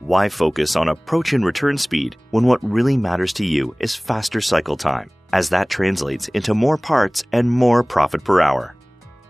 Why focus on approach and return speed when what really matters to you is faster cycle time, as that translates into more parts and more profit per hour?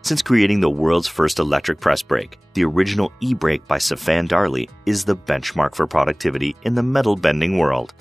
Since creating the world's first electric press brake, the original e brake by Safan Darley is the benchmark for productivity in the metal bending world.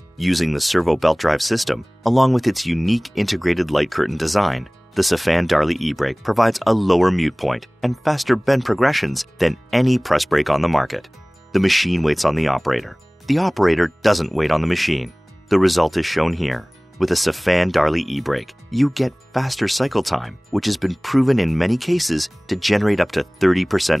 Using the servo belt drive system, along with its unique integrated light curtain design, the Safan Darley e brake provides a lower mute point and faster bend progressions than any press brake on the market. The machine waits on the operator. The operator doesn't wait on the machine. The result is shown here. With a Safan Darley e-brake, you get faster cycle time, which has been proven in many cases to generate up to 30%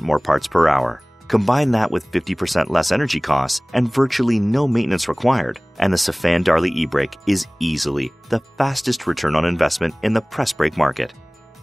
more parts per hour. Combine that with 50% less energy costs and virtually no maintenance required, and the Safan Darley e-brake is easily the fastest return on investment in the press brake market.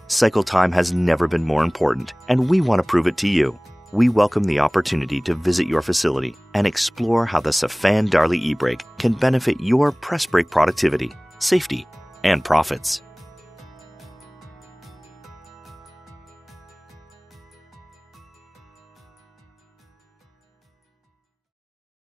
Cycle time has never been more important, and we want to prove it to you we welcome the opportunity to visit your facility and explore how the Safan Darley e-brake can benefit your press brake productivity, safety, and profits.